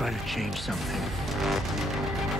try to change something.